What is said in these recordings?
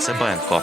Цибенко,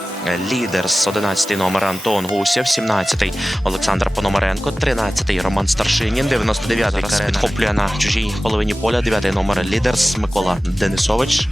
лідер з 11 номер Антон Гусєв, 17-й Олександр Пономаренко, 13-й Роман Старшинін, 99-й Карена. підхоплює на чужій половині поля, 9-й номер. Лідерс Микола Денисович.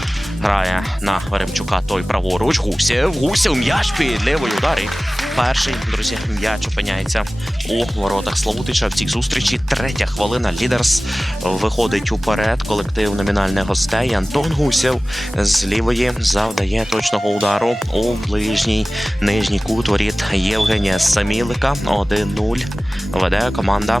Грає на Веремчука той праворуч. Гусєв. Гусєв м'яч під лівою ударі. Перший, друзі, м'яч опиняється у воротах Славутича. В цій зустрічі третя хвилина. Лідерс виходить уперед. Колектив номінальних гостей. Антон Гусєв з лівої завдає точного удару у ближній нижній кут воріт Євгенія Самілика. 1-0. Веде команда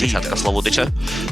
Десятка Славутича.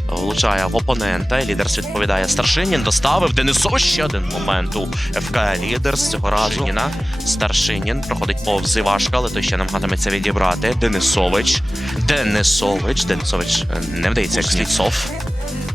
Влучає в опонента. Лідерс відповідає Старшинін. Доставив Денисов ще один момент у ФК Лідерс. Цього разу Ніна Старшинін проходить повз Івашка, але той ще намагатиметься відібрати. Денисович. Денисович. Денисович е, не вдається як Слідцов.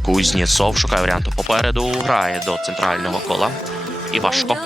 Кузнєцов шукає варіанту попереду. Грає до центрального кола. Івашко.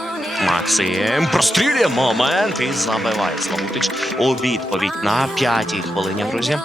Максим прострілює момент і забиває Славутич у відповідь на п'ятій хвилині, друзі.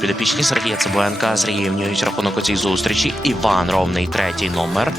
Підопічні Сергія Цибуенка зрівнюють рахунок у цій зустрічі. Іван Ровний, третій номер,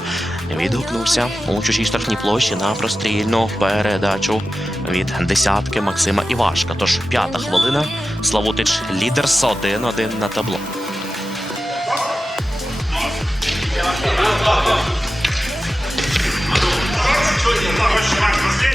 відгукнувся у чужій штрафній площі на прострільну передачу від десятки Максима Івашка. Тож п'ята хвилина. Славутич лідер з 1-1 на табло.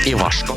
Івашко.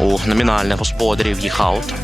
У номінальних господарів їх аут.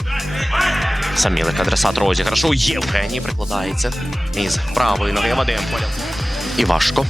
Самілик адресат розіграшу. Євгеній прикладається із правої ноги Вадим Поляв. Івашко.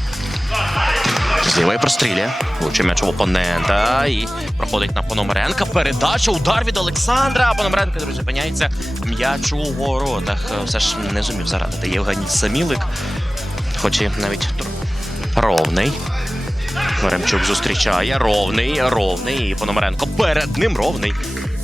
З лівої прострілює. Влучив м'яч в опонента і проходить на Пономаренка. Передача, удар від Олександра. Пономаренко, друзі, зупиняється м'яч у воротах. Все ж не зумів зарадити Євгеній Самілик. Хоч і навіть ровний. Веремчук зустрічає. Ровний, ровний. І Пономаренко перед ним ровний.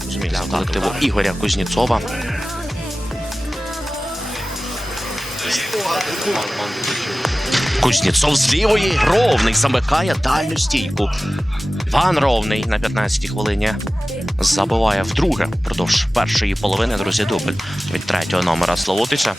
Зуміля колективу Ігоря Кузнєцова. Кузнєцов з лівої. Ровний замикає дальню стійку. Пан Ровний на 15-й хвилині забиває вдруге впродовж першої половини, друзі, дубль від третього номера Славутича.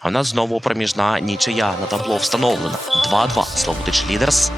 А в нас знову проміжна нічия на табло встановлена. 2-2. Славутич лідерс.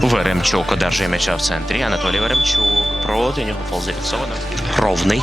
Веремчук одержує м'яча в центрі. Анатолій Веремчук проти нього фол зафіксовано. Ровний.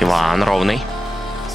Іван Ровний.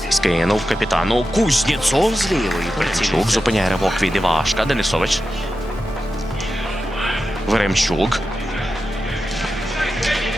Скинув капітану Кузнєцов з лівої. Веремчук зупиняє ривок від Івашка. Денисович. Веремчук.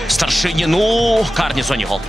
Старшиніну. Карні зоні гол.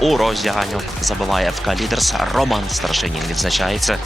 У роздяганню забиває ФК Лідерс. Роман Старшинін відзначається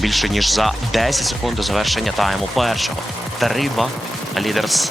більше ніж за 10 секунд до завершення тайму першого. 3-2. Лідерс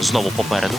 знову попереду.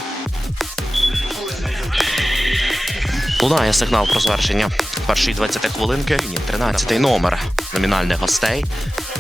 Лунає сигнал про завершення першої 20 хвилинки. Ні, 13-й номер номінальних гостей.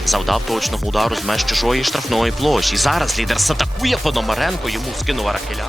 Завдав точного удару з меж чужої штрафної площі. Зараз лідерс атакує Пономаренко. Йому скинув Аракеля.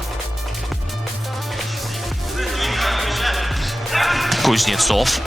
Кузнєцов.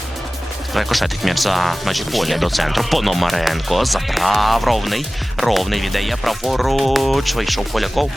Рикошетить м'яч за межі поля до центру. Пономаренко забрав ровний. Ровний віддає праворуч. Вийшов Поляков.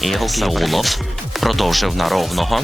І Саулов продовжив на ровного.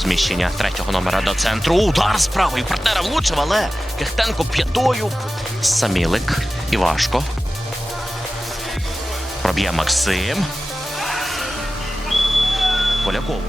Зміщення третього номера до центру. Удар з правої партнера влучив, але Кехтенко п'ятою. Самілик. Івашко. Проб'є Максим. Поляков.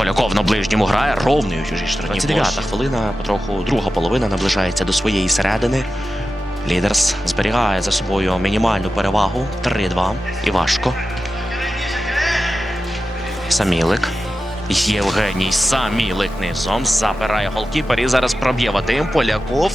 Поляков на ближньому грає ровний у чужій штрафній 29 хвилина, потроху друга половина наближається до своєї середини. Лідерс зберігає за собою мінімальну перевагу 3-2. Івашко. Самілик. Євгеній Самілик низом забирає голкіпер і зараз проб'є Вадим Поляков.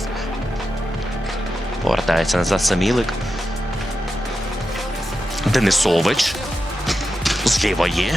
Повертається назад Самілик. Денисович. З лівої.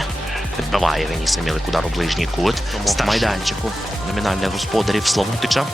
Відбиває Євгеній Самілик удар у ближній кут. З майданчику номінальних господарів Славутича.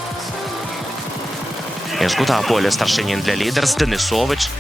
Із кута поля Старшинін для лідерс. Денисович.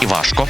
Івашко.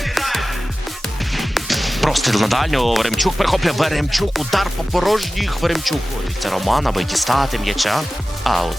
Простріл на дальнього. Веремчук перехоплює Веремчук. Удар по порожніх Веремчук. Це Роман, аби дістати м'яча. Аут.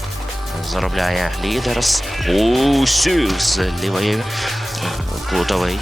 Заробляє лідерс. Усю з лівої. Кутовий.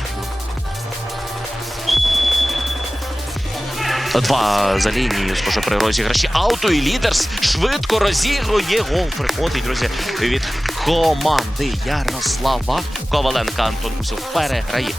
Два за лінією, схоже, при розіграші. Ауто і лідерс швидко розігрує. Гол приходить, друзі, від команди Ярослава Коваленка. Антон Гусев переграє.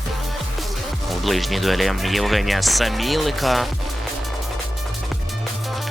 У ближній дуелі Євгенія Самілика.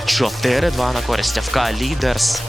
4-2 на користь ФК Лідерс.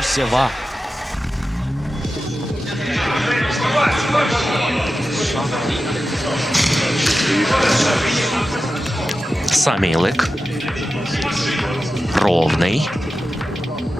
Усєва. Самілик. Ровний.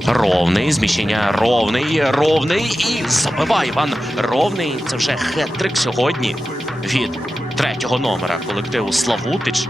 Ровний. Зміщення ровний. Ровний. І забиває Іван Ровний. Це вже хет-трик сьогодні від третього номера колективу Славутич.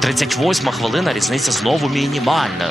38 хвилина. Різниця знову мінімальна.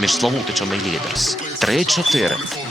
Між Славутичем і Лідерс. 3-4.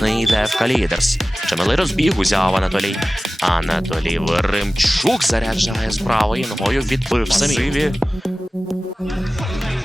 Для ФК Лідерс. Чемелий розбіг узяв Анатолій. Анатолій Веремчук заряджає з правої ногою, відбив самі.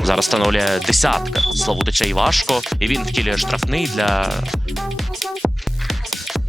Зараз встановлює десятка. Славутича Івашко. І він втілює штрафний для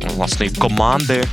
власної команди.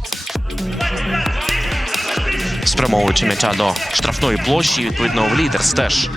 Спрямовуючи м'яча до штрафної площі, відповідно, в Лідерс теж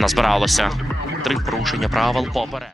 назбиралося три порушення правил поперед.